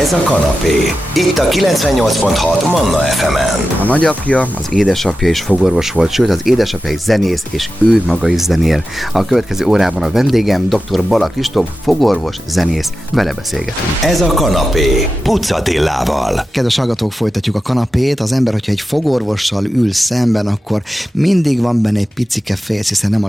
Ez a kanapé. Itt a 98.6 Manna FM-en. A nagyapja, az édesapja is fogorvos volt, sőt az édesapja is zenész, és ő maga is zenél. A következő órában a vendégem dr. Bala Kristóf, fogorvos, zenész, vele beszélgetünk. Ez a kanapé. Pucatillával. Kedves hallgatók, folytatjuk a kanapét. Az ember, hogyha egy fogorvossal ül szemben, akkor mindig van benne egy picike félsz, hiszen nem a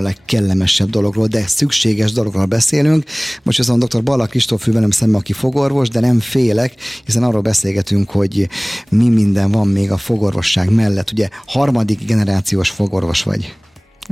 legkellemesebb dologról, de szükséges dologról beszélünk. Most azon dr. Bala Kristóf ül velem szemben, aki fogorvos, de nem félek, hiszen arról beszélgetünk, hogy mi minden van még a fogorvosság mellett. Ugye harmadik generációs fogorvos vagy.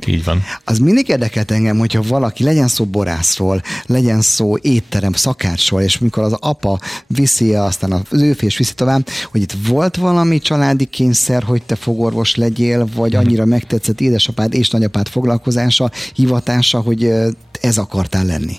Így van. Az mindig érdekelt engem, hogyha valaki legyen szó borászról, legyen szó étterem szakácsról, és mikor az apa viszi, aztán az ő fés viszi tovább, hogy itt volt valami családi kényszer, hogy te fogorvos legyél, vagy annyira megtetszett édesapád és nagyapád foglalkozása, hivatása, hogy ez akartál lenni.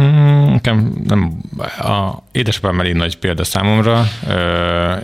Mm, Nekem nem, a édesapám elég nagy példa számomra,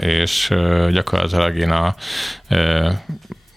és gyakorlatilag én a ö,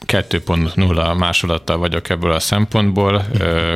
2.0 másolattal vagyok ebből a szempontból.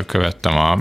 Követtem a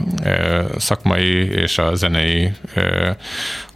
szakmai és a zenei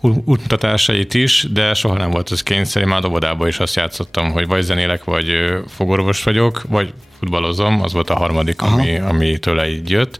útmutatásait is, de soha nem volt ez kényszer. Én már óvodában is azt játszottam, hogy vagy zenélek, vagy fogorvos vagyok, vagy futballozom, az volt a harmadik, ami, ami tőle így jött.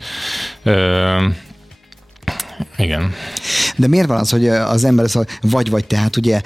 Igen. De miért van az, hogy az ember szóval vagy-vagy, tehát ugye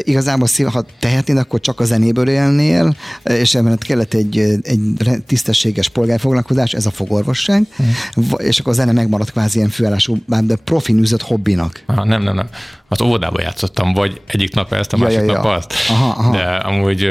igazából ha tehetnéd, akkor csak a zenéből élnél, és ebben kellett egy, egy tisztességes polgárfoglalkozás, ez a fogorvosság, Va- és akkor a zene megmaradt kvázi ilyen főállású, de profin üzött hobbinak. Aha, nem, nem, nem. Az óvodában játszottam, vagy egyik nap ezt, a Ja, másik ja, ja. nap azt. Aha, aha. De amúgy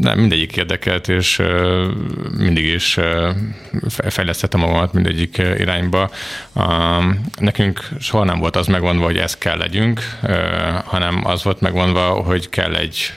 nem, mindegyik érdekelt, és mindig is fejlesztettem magamat mindegyik irányba. Um, Nekünk soha nem volt az megmondva, hogy ezt kell legyünk, hanem az volt megmondva, hogy kell egy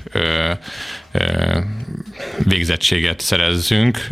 végzettséget szerezzünk,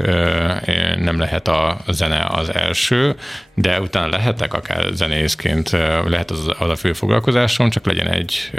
nem lehet a zene az első, de utána lehetek akár zenészként, lehet az, az a fő foglalkozásom, csak legyen egy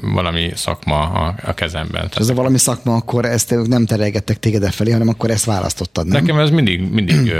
valami szakma a, a kezemben. Ez a valami szakma, akkor ezt ők nem terelgettek téged felé, hanem akkor ezt választottad, nem? Nekem ez mindig, mindig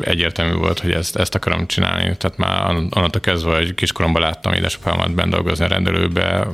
egyértelmű volt, hogy ezt, ezt akarom csinálni. Tehát már onnantól kezdve, hogy kiskoromban láttam édesapámat bent dolgozni a rendelőbe,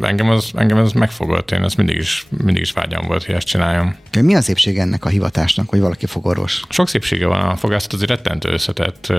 engem az, engem ez megfogott. Én ez mindig is, mindig is vágyam volt, hogy ezt csináljam. Mi a szépség ennek a hivatásnak, hogy valaki fogorvos? Sok szépsége van a fogászat, azért rettentő összetett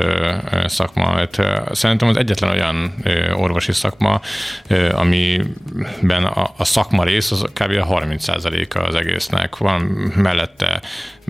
szakma. Hát, szerintem az egyetlen olyan orvosi szakma, amiben a, a szakma rész az kb. a 30%-a az egésznek. Van mellette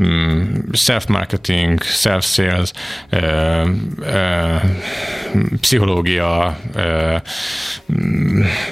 mm, self-marketing, self-sales, ö, pszichológia, ö,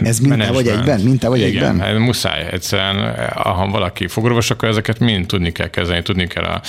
Ez minta vagy egyben? Minta vagy Igen, egyben? hát muszáj. Egyszerűen, ha valaki fogorvos, akkor ezeket mind tudni kell kezelni, tudni kell a...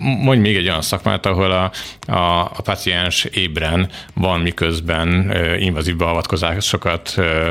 Mondj még egy olyan szakmát, ahol a, a, a paciens ébren van, miközben ö, invazív beavatkozásokat ö,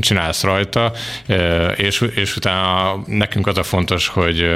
csinálsz rajta, és, és utána nekünk az a fontos, hogy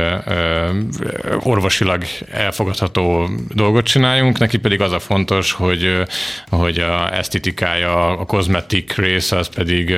orvosilag elfogadható dolgot csináljunk, neki pedig az a fontos, hogy, hogy a esztetikája, a kozmetik része az pedig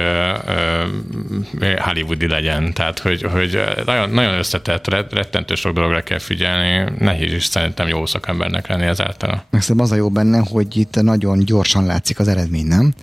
hollywoodi legyen. Tehát, hogy, hogy nagyon, nagyon összetett, ret- rettentő sok dologra kell figyelni. Nehéz is szerintem jó szakembernek lenni ezáltal. Meg szerintem az a jó benne, hogy itt nagyon gyorsan látszik az eredmény, nem?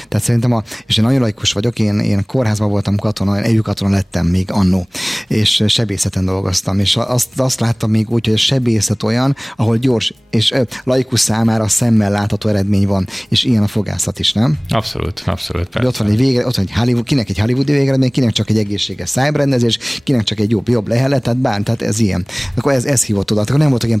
Tehát szerintem, a, és én nagyon laikus vagyok, én, én kórházban voltam katona, én katona lettem még annó, és sebészeten dolgoztam, és azt, azt láttam még úgy, hogy a sebészet olyan, ahol gyors és laikus számára szemmel látható eredmény van, és ilyen a fogászat is, nem? Abszolút, abszolút. Persze. ott van egy vége, ott van egy Hollywood, kinek egy hollywoodi végeredmény, kinek csak egy egészséges szájbrendezés, kinek csak egy jobb, jobb lehelet, tehát bán, tehát ez ilyen. Akkor ez, ez hívott oda. Akkor nem voltak ilyen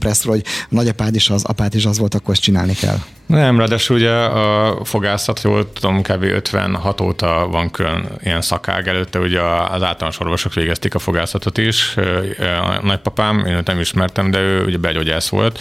presszor, hogy nagyapád is az, apád is az volt, akkor ezt csinálni kell. Nem, ráadásul ugye a fogászat, jól tudom, kb. 56 óta van külön ilyen szakág. Előtte ugye az általános orvosok végezték a fogászatot is. A nagypapám, én őt nem ismertem, de ő ugye belgyógyász volt,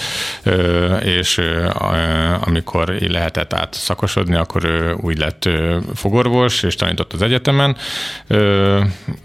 és amikor lehetett át szakosodni, akkor ő úgy lett fogorvos, és tanított az egyetemen.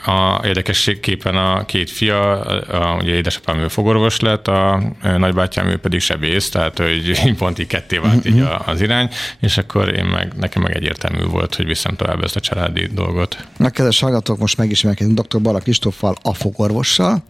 A érdekességképpen a két fia, a, ugye édesapám ő fogorvos lett, a nagybátyám ő pedig sebész, tehát hogy pont így ketté vált így az irány, és akkor én meg, nekem meg egyértelmű volt, hogy viszem tovább ezt a családi dolgot. Na, kedves hallgatók, most megismerkedünk dr. Balak Kristóffal, a fogorvossal.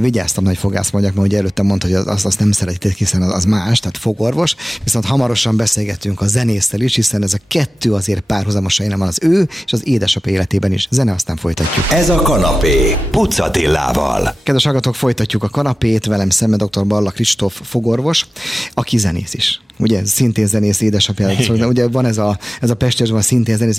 Vigyáztam nagy fogász mondjak, mert ugye előtte mondta, hogy azt, azt nem szeretitek, hiszen az, az más, tehát fogorvos. Viszont hamarosan beszélgetünk a zenésztel is, hiszen ez a kettő azért párhuzamosan jelen van az ő és az édesapja életében is. Zene, aztán folytatjuk. Ez a kanapé, Pucatillával. Kedves hallgatók, folytatjuk a kanapét, velem szemben dr. Balla Kristóf fogorvos, aki zenész is ugye szintén zenész édesapja, szóval, ugye van ez a, ez a van szintén zenész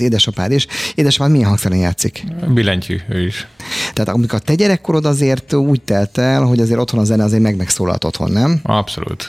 édesapád is. Édesapád milyen hangszeren játszik? Billentyű, ő is. Tehát amikor te gyerekkorod azért úgy telt el, hogy azért otthon a zene azért meg megszólalt otthon, nem? Abszolút.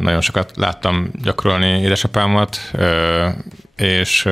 Nagyon sokat láttam gyakorolni édesapámat, ö, és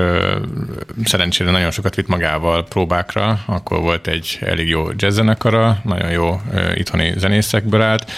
szerencsére nagyon sokat vitt magával próbákra, akkor volt egy elég jó jazzzenekara, nagyon jó itthoni zenészekből állt,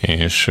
és,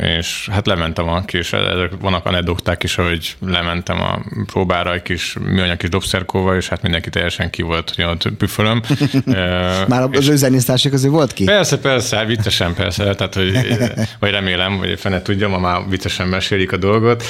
és hát lementem a kis, ezek vannak anekdoták is, hogy lementem a próbára egy kis műanyag kis dobszerkóval, és hát mindenki teljesen ki volt, hogy ott püfölöm. Már az ő zenésztársai közül volt ki? Persze, persze, viccesen persze, tehát hogy, vagy remélem, hogy fene tudja, ma már viccesen mesélik a dolgot,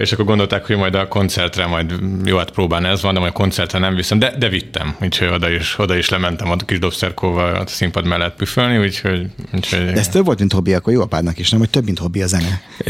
és akkor gondolták, hogy majd a koncertre majd jó, hát próbán ez van, de majd koncertre nem viszem, de, de vittem, úgyhogy oda is, oda is lementem a kis dobszerkóval a színpad mellett püfölni, úgyhogy... úgyhogy de ez több volt, mint hobbi, akkor jó apádnak is, nem, hogy több, mint hobbi a zene. E,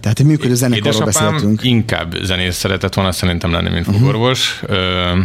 Tehát egy működő zenekarról beszéltünk. inkább zenész szeretett volna szerintem lenni, mint fogorvos. Uh-huh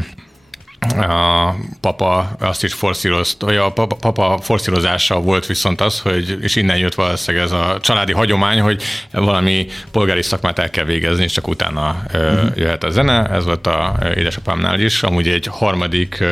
a papa azt is forszírozta, a papa, papa forszírozása volt viszont az, hogy, és innen jött valószínűleg ez a családi hagyomány, hogy valami polgári szakmát el kell végezni, és csak utána uh-huh. jöhet a zene. Ez volt a édesapámnál is. Amúgy egy harmadik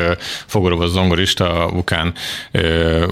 fogorvos zongorista, Vukán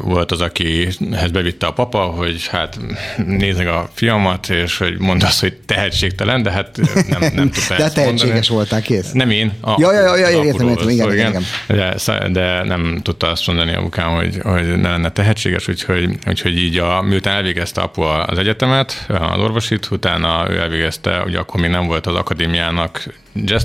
volt az, akihez bevitte a papa, hogy hát nézzük a fiamat, és hogy mondd azt, hogy tehetségtelen, de hát nem, nem tudta De tehetséges mondani. voltál, kész? Nem én. A, ja, ja, ja, ja értem, értem, igen, igen, igen. De, de nem tudta azt mondani apukám, hogy, hogy ne lenne tehetséges, úgyhogy, úgyhogy így a, miután elvégezte apu az egyetemet, az orvosit, utána ő elvégezte, ugye akkor még nem volt az akadémiának jazz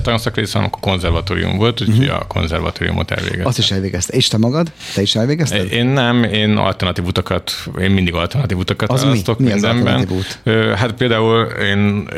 tanszakrész, hanem akkor konzervatórium volt, úgyhogy uh-huh. a konzervatóriumot elvégezte. Azt is elvégezte. És te magad? Te is elvégezted? Én nem, én alternatív utakat, én mindig alternatív utakat az választok mi? mi mindenben. Az út? Hát például én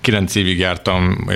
kilenc évig jártam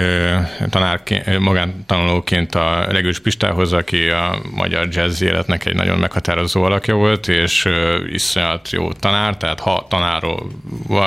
tanárként, magántanulóként a Legős Pistához, aki a magyar jazz életnek egy nagyon meghatározó alakja volt, és iszonyat jó tanár, tehát ha tanáról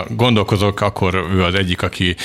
gondolkozok, akkor ő az egyik, aki,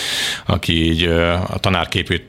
aki így a tanárképét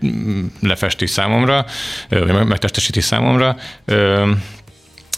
lefesti számomra, vagy megtestesíti számomra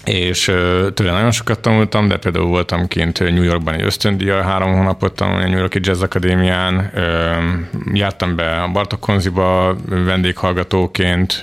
és tőle nagyon sokat tanultam, de például voltam kint New Yorkban egy ösztöndíjjal, három hónapot tanulni a New Yorki Jazz Akadémián, jártam be a Bartok Konziba vendéghallgatóként,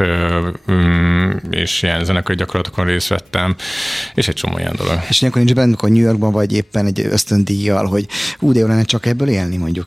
mm, és ilyen zenekari gyakorlatokon részt vettem, és egy csomó ilyen dolog. És ilyenkor nincs benne, amikor New Yorkban vagy éppen egy ösztöndíjjal, hogy ú, de jó lenne csak ebből élni mondjuk.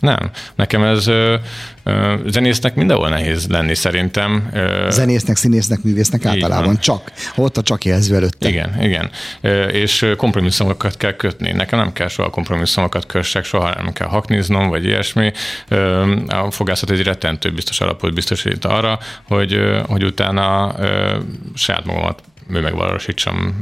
Nem. Nekem ez ö, ö, zenésznek mindenhol nehéz lenni szerintem. Ö, zenésznek, színésznek, művésznek általában van. csak. Ott a csak jelző előtte. Igen, igen. Ö, és kompromisszumokat kell kötni. Nekem nem kell soha kompromisszumokat kössek, soha nem kell hakniznom, vagy ilyesmi. Ö, a fogászat egy rettentő biztos alapot biztosít arra, hogy, hogy utána ö, saját magamat megvalósítsam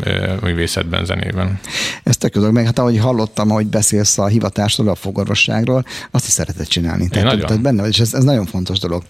művészetben, zenében. Ezt tök meg, hát ahogy hallottam, hogy beszélsz a hivatásról, a fogorvosságról, azt is szeretett csinálni. Tehát, nagyon. tehát benne vagy, és ez, ez nagyon fontos dolog.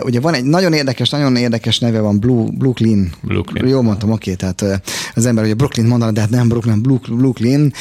Ugye van egy nagyon érdekes, nagyon érdekes neve van, Blue, Blue Clean. Blue Clean. Jól mondtam, oké, tehát az ember ugye Brooklyn mondaná, de hát nem Brooklyn, Blue, Blue Clean.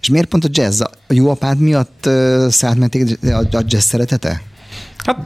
És miért pont a jazz? A jó apád miatt szállt meg a jazz szeretete? Hát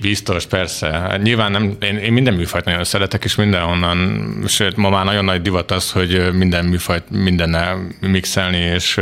biztos, persze. Nyilván nem, én, én minden műfajt nagyon szeretek, és mindenhonnan, sőt, ma már nagyon nagy divat az, hogy minden műfajt mindennel mixelni, és,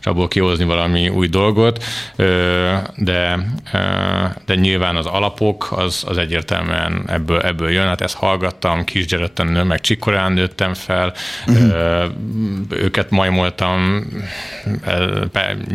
és abból kihozni valami új dolgot, de, de nyilván az alapok az, az egyértelműen ebből, ebből jön. Hát ezt hallgattam, kisgyeretten, meg csikorán nőttem fel, uh-huh. őket majmoltam,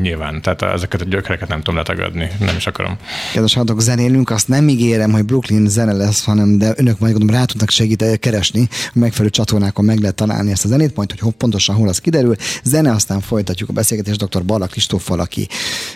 nyilván, tehát ezeket a gyökereket nem tudom letagadni, nem is akarom. Kedves hallgatók, zenélünk, azt nem ígérem, hogy Brooklyn zene lesz, hanem de önök majd gondolom rá tudnak segíteni keresni, a megfelelő csatornákon meg lehet találni ezt a zenét, majd hogy pontosan hol az kiderül. Zene, aztán folytatjuk a beszélgetést dr. Balak Kristóffal, aki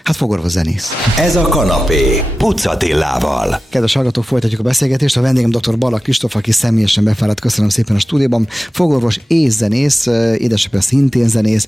hát fogorvos zenész. Ez a kanapé, Pucatillával. Kedves hallgatók, folytatjuk a beszélgetést. A vendégem dr. Balak Kristóf, aki személyesen befáradt, köszönöm szépen a stúdióban. Fogorvos és zenész, édesapja szintén zenész.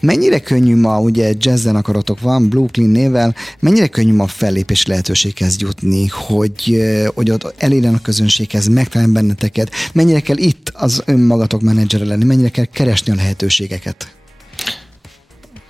Mennyire könnyű ma, ugye jazzen akaratok van, Clean nével, mennyire könnyű ma fellépési lehetőséghez közönséghez jutni, hogy, hogy ott elérjen a közönséghez, megtalálni benneteket? Mennyire kell itt az önmagatok menedzsere lenni? Mennyire kell keresni a lehetőségeket?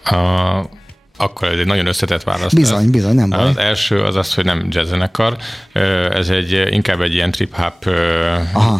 A akkor ez egy nagyon összetett válasz. Bizony, bizony, nem baj. Az első az az, hogy nem jazz zenekar, ez egy inkább egy ilyen trip-hop,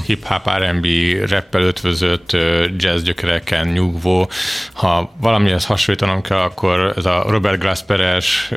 hip-hop, R&B, rappel ötvözött jazz gyökereken nyugvó. Ha valamihez hasonlítanom kell, akkor ez a Robert Glasperes,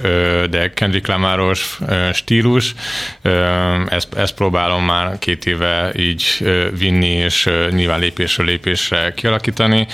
de Kendrick Lamaros stílus, ezt, ezt próbálom már két éve így vinni, és nyilván lépésről lépésre kialakítani.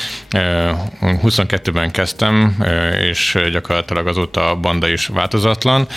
22-ben kezdtem, és gyakorlatilag gyakorlatilag azóta a banda is változatlan.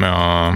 A,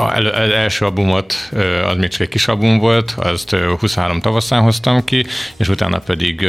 az első albumot, az még csak egy kis album volt, azt 23 tavaszán hoztam ki, és utána pedig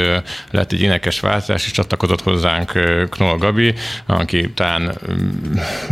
lett egy énekes változás, és csatlakozott hozzánk Knoll Gabi, aki talán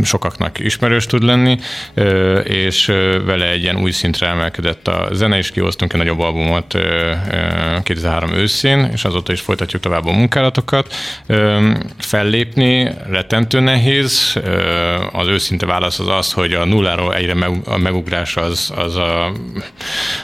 sokaknak ismerős tud lenni, és vele egy ilyen új szintre emelkedett a zene, és kihoztunk egy nagyobb albumot 2003 őszén, és azóta is folytatjuk tovább a munkálatokat. Fellépni rettentő nehéz, az őszinte válasz az az, hogy a nulláról egyre meg a megugrás az, az a,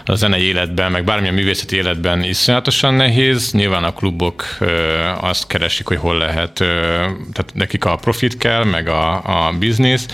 a zenei életben, meg bármilyen művészeti életben iszonyatosan nehéz. Nyilván a klubok azt keresik, hogy hol lehet, tehát nekik a profit kell, meg a, a biznisz,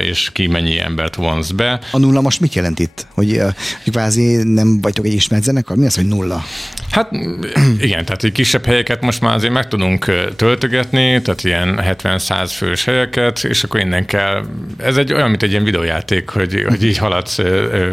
és ki mennyi embert vonz be. A nulla most mit jelent itt? Hogy, hogy kvázi nem vagytok egy ismert zenekar? Mi az, hogy nulla? Hát igen, tehát egy kisebb helyeket most már azért meg tudunk töltögetni, tehát ilyen 70-100 fős helyeket, és akkor innen kell, ez egy olyan, mint egy ilyen videójáték, játék, hogy, hogy így haladsz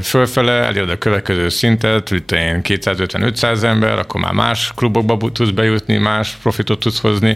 fölfele, eléred a következő szintet, itt én 250-500 ember, akkor már más klubokba tudsz bejutni, más profitot tudsz hozni.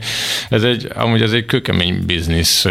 Ez egy, amúgy ez egy kőkemény biznisz,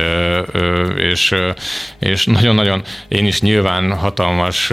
és, és nagyon-nagyon én is nyilván hatalmas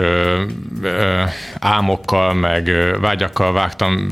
álmokkal, meg vágyakkal vágtam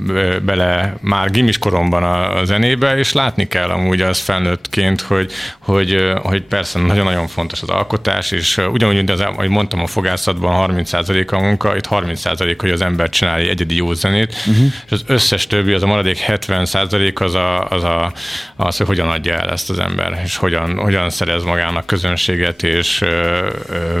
bele már gimis koromban a, zenébe, és látni kell amúgy az felnőttként, hogy, hogy, hogy persze nagyon-nagyon fontos az alkotás, és ugyanúgy, mint az, ahogy mondtam, a fogászatban 30% a munka, itt 30% hogy az ember csinálja egyedi jó zenét, uh-huh. és az összes többi, az a maradék 70% az, a, az, a, az, hogy hogyan adja el ezt az ember, és hogyan, hogyan szerez magának közönséget, és ö, ö,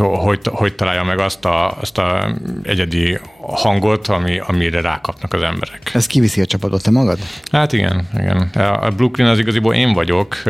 hogy, hogy találja meg azt a, azt a egyedi hangot, ami, amire rákapnak az emberek. Ez kiviszi a csapatot, te magad? Hát igen, igen. A Brooklyn az igaziból én vagyok,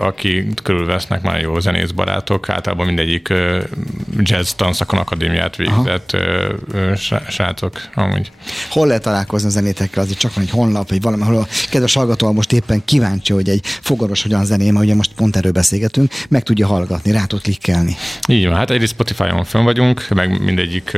aki körülvesznek már jó zenész barátok, általában mindegyik jazz tanszakon akadémiát végzett Aha. srácok amúgy. Hol lehet találkozni a zenétekkel? Azért csak van egy honlap, vagy valami, ahol a kedves hallgató most éppen kíváncsi, hogy egy fogaros hogyan zeném, mert ugye most pont erről beszélgetünk, meg tudja hallgatni, rá tud klikkelni. Így van, hát egyrészt Spotify-on fönn vagyunk, meg mindegyik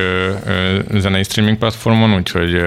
zenei streaming platformon, úgyhogy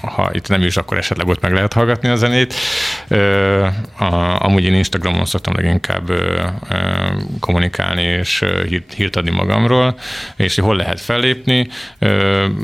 ha itt nem is, akkor esetleg ott meg lehet hallgatni a zenét. Amúgy én Instagramon szoktam leginkább kommunikálni és hírt adni magamról, és hol lehet fellépni.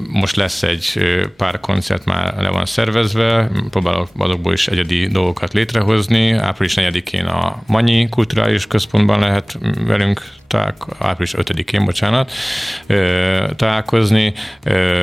Most lesz egy pár koncert már le van szervezve, próbálok azokból is egyedi dolgokat létrehozni. Április 4-én a Manyi Kulturális Központban lehet velünk találko- április 5-én, bocsánat, találkozni,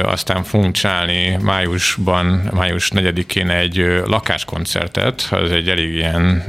aztán fogunk csinálni májusban, május 4-én egy lakáskoncertet, az egy elég ilyen...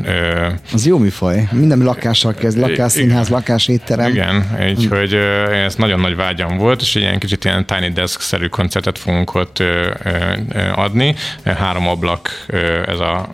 Az jó műfaj, minden lakással kezd, lakásszínház, lakásétterem. Igen, így, hogy ez nagyon nagy vágyam volt, és ilyen kicsit ilyen Tiny Desk-szerű koncertet fogunk ott adni. Három ablak ez a,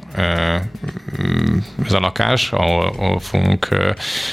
ez a lakás, ahol, ahol fogunk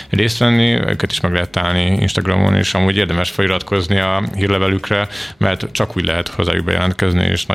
részt venni, őket is meg lehet találni Instagramon, és amúgy érdemes feliratkozni a hírlevelükre, mert csak úgy lehet hozzájuk bejelentkezni, és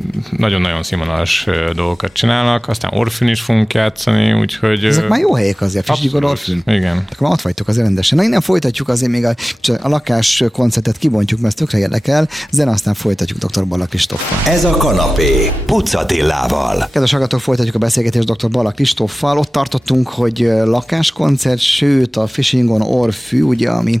nagyon-nagyon színvonalas dolgokat csinálnak. Aztán Orfűn is fogunk játszani, úgyhogy... Ezek már jó helyek azért, Fisgyigor Orfűn. Igen. Akkor ott vagytok az rendesen. Na, innen folytatjuk azért még a, a lakás koncertet kibontjuk, mert ez tökre érdekel, zen aztán folytatjuk dr. Balak Kristoffal. Ez a kanapé, Pucatillával. Kedves hallgatók, folytatjuk a beszélgetést dr. Balak Kristoffal. Ott tartottunk, hogy lakáskoncert, sőt a Fishingon Orfű, ugye, ami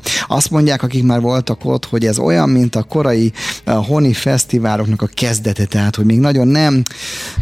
azt mondják, akik már voltak ott, hogy ez olyan, mint a korai honi fesztiváloknak a kezdete, tehát, hogy még nagyon nem,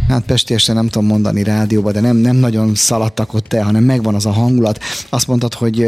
hát pestésen nem tudom mondani rádióban, de nem, nem nagyon szaladtak ott el, hanem megvan az a hangulat. Azt mondtad, hogy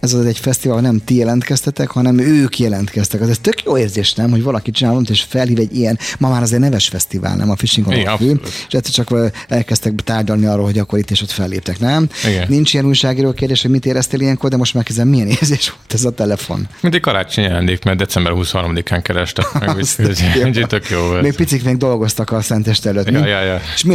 ez az egy fesztivál nem ti jelentkeztetek, hanem ők jelentkeztek. Az ez tök jó érzés, nem, hogy valaki csinál és felhív egy ilyen, ma már azért neves fesztivál, nem a Fishing on abszolút. és egyszer csak elkezdtek tárgyalni arról, hogy akkor itt és ott felléptek, nem? Igen. Nincs ilyen újságíró kérdés, hogy mit éreztél ilyenkor, de most kezdem, milyen érzés volt ez a telefon. Mint egy karácsonyi ajándék, mert december 23-án kerestek meg, úgyhogy tök jó volt. Még picik még dolgoztak a Szentest előtt. Ja, mi? ja, ja. És mi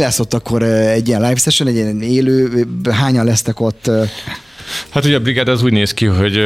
lesz ott akkor egy ilyen live session, egy ilyen élő, hányan lesztek ott? Hát ugye a brigád az úgy néz ki, hogy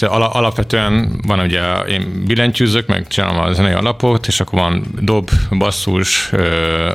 ala- alapvetően van ugye én billentyűzök, meg csinálom a zenei alapot, és akkor van dob, basszus,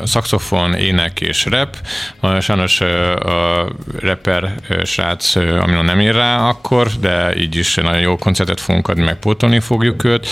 szaxofon, ének és rap. Ö, Sajnos a rapper srác, ö, amin nem ér rá akkor, de így is nagyon jó koncertet fogunk adni, meg pótolni fogjuk őt.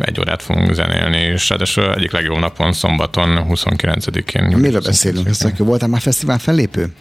Egy órát fogunk zenélni, és ráadásul egyik legjobb napon, szombaton, 29-én. Miről beszélünk? Ez tök jó. Voltál már fesztivál fellépő?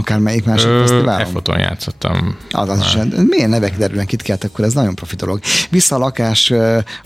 Akár melyik másik Ö, fesztiválon? F-foton játszottam. Az, az is, milyen nevek derülnek itt kelt, akkor ez nagyon profi dolog. Vissza a lakás,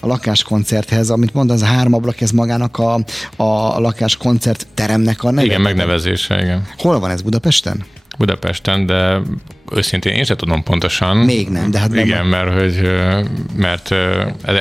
a lakáskoncerthez, amit mondasz, a három ablak, ez magának a, a lakáskoncert teremnek a neve? Igen, megnevezése, igen. Hol van ez, Budapesten? Budapesten, de őszintén én sem tudom pontosan. Még nem, de hát nem- Igen, mert, hogy, mert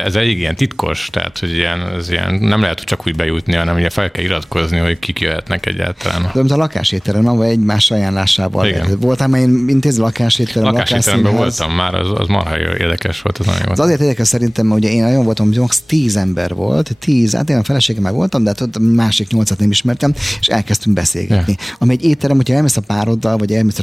ez, egy ilyen titkos, tehát hogy ilyen, ez ilyen, nem lehet csak úgy bejutni, hanem ugye fel kell iratkozni, hogy kik jöhetnek egyáltalán. De mint a lakásétterem, ahol egymás ajánlásával. Igen. Voltál már én intéző lakásétterem, lakásszínház? voltam már, az, az marha érdekes volt, az nagyon. Az azért érdekes szerintem, ugye én olyan voltam, hogy max. tíz ember volt, tíz, hát én a feleségem már voltam, de hát ott másik nyolcat nem ismertem, és elkezdtünk beszélgetni. Ja. Ami egy étterem, hogyha elmész a pároddal, vagy elmész a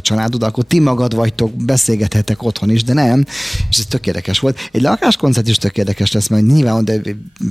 családoddal, akkor ti magad vagytok, beszélgethetek otthon is, de nem, és ez tök érdekes volt. Egy lakáskoncert is tök érdekes lesz, mert nyilván de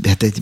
hát egy,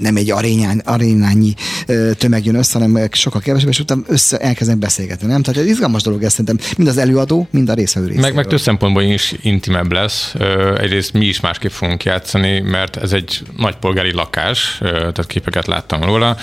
nem egy arénán, arénányi ö, tömeg jön össze, hanem sokkal kevesebb, és utána össze elkezdenek beszélgetni, nem? Tehát egy izgalmas dolog ez szerintem, mind az előadó, mind a részvevő Meg, meg részéről. több szempontból is intimebb lesz. Egyrészt mi is másképp fogunk játszani, mert ez egy nagy polgári lakás, tehát képeket láttam róla.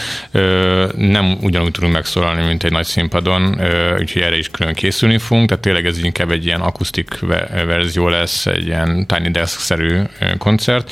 Nem ugyanúgy tudunk megszólalni, mint egy nagy színpadon, úgyhogy erre is külön készülni fogunk, tehát tényleg ez inkább egy ilyen akusztik ve- verzió lesz, egy ilyen Tiny Desk-szerű koncert,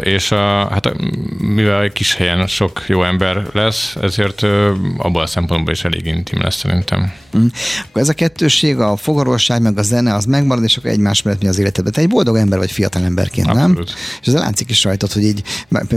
és a, hát mivel egy kis helyen sok jó ember lesz, ezért ö, abból a szempontból is elég intim lesz szerintem. Mm. Akkor ez a kettősség, a fogarosság, meg a zene, az megmarad, és akkor egymás mellett mi az életedben. Te egy boldog ember vagy fiatal emberként, nem? Abszolút. És ez látszik is rajtad, hogy így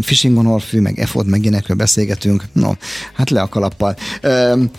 fishing on orfű, meg effort, meg ilyenekről beszélgetünk. No, hát le a kalappal. Öm,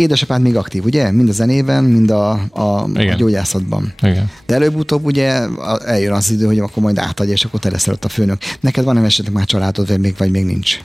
édesapád még aktív, ugye? Mind a zenében, mind a, a, a Igen. gyógyászatban. Igen. De előbb-utóbb ugye a- eljön az idő, hogy akkor majd átadja, és akkor te leszel ott a főnök. Neked van esetleg már családod, vagy még, vagy még nincs?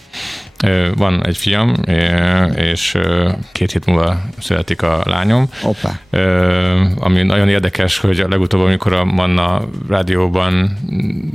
Van egy fiam, és két hét múlva születik a lányom. Ö, Ami nagyon érdekes, hogy a legutóbb, amikor a Manna rádióban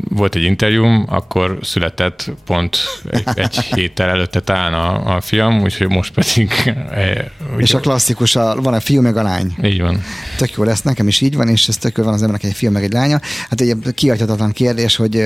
volt egy interjúm, akkor született pont egy, egy héttel előtte talán a, a fiam, úgyhogy most pedig... e, És a klasszikus, a, van a fiú meg a lány. Így van. Tök jó lesz, nekem is így van, és ez tök jó van az embernek egy fiú meg egy lánya. Hát egy kihagyhatatlan kérdés, hogy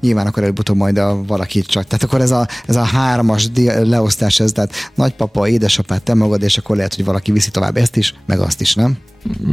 nyilván akkor előbb-utóbb majd a valaki csak. Tehát akkor ez a, ez a hármas di- leosztás, ez tehát nagypapa, édesapád, te magad, és akkor lehet, hogy valaki viszi tovább ezt is, meg azt is, nem?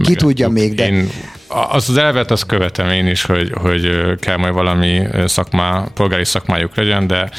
Ki tudja még, de Én azt az elvet azt követem én is, hogy, hogy kell majd valami szakmá, polgári szakmájuk legyen, de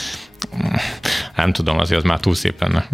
nem tudom, azért az már túl szép lenne.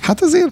Hát azért,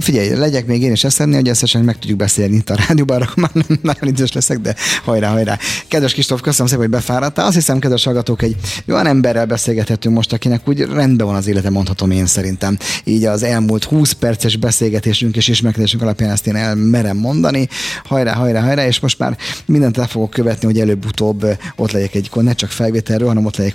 figyelj, legyek még én is eszenni, hogy összesen meg tudjuk beszélni itt a rádióban, akkor már nem nagyon idős leszek, de hajrá, hajrá. Kedves Kristóf, köszönöm szépen, hogy befáradtál. Azt hiszem, kedves hallgatók, egy olyan emberrel beszélgethetünk most, akinek úgy rendben van az élete, mondhatom én szerintem. Így az elmúlt 20 perces beszélgetésünk és ismerkedésünk alapján ezt én elmerem mondani. Hajrá, hajrá, hajrá, és most már mindent el fogok követni, hogy előbb-utóbb ott legyek egy, ne csak felvételről, hanem ott legyek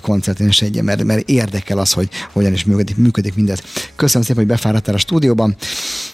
koncerten is egy, mert, mert érdekel az, hogy hogyan is működik, működik mindez. Köszönöm szépen, hogy befáradtál a stúdióban.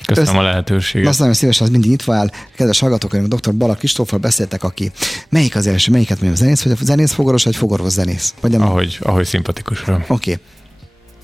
Köszönöm Össz- a lehetőséget. azt nagyon szívesen, az mindig nyitva áll. Kedves hallgatók, a dr. Balak Kristóffal beszéltek, aki melyik az első, melyiket mondjam, zenész, vagy zenész fogoros, vagy fogorvos zenész? Vagy nem? Ahogy, ahogy szimpatikusra. Oké. Okay.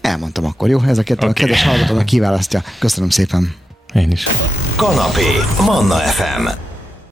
Elmondtam akkor, jó? Ez a kettő, okay. a Oké. kedves hallgatónak kiválasztja. Köszönöm szépen. Én is. Kanapé. Manna FM.